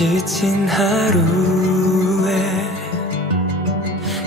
지친 하루에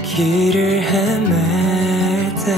길을 헤맬 때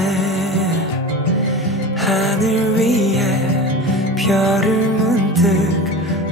하늘 위에 별을 문득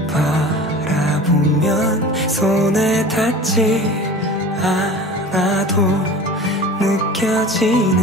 바라보면 손에 닿지 않아도 느껴지는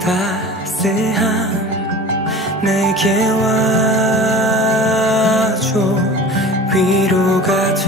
따스함 내게 와줘 위로가 되죠.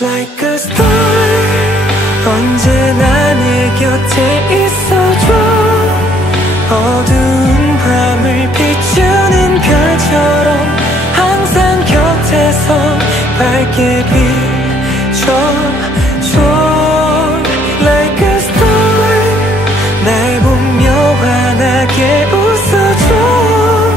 Like a star 언제나 내 곁에 있어줘. 어두운 밤을 비추는 별처럼 항상 곁에서 밝게 비춰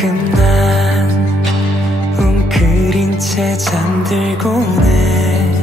가끔 난 웅크린 채 잠들곤 해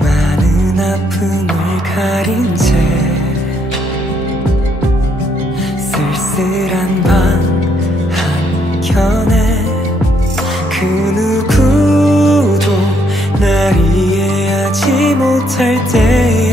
많은 아픔을 가린 채 쓸쓸한 방 한켠에 그 누구도 날 이해하지 못할 때에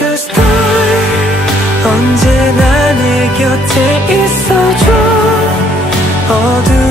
Like 언제나 내 곁에 있어줘. 어두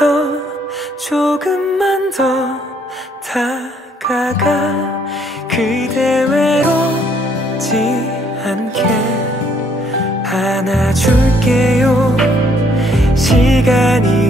더 조금만 더 다가가 그대 외롭지 않게 안아줄게요. 시간이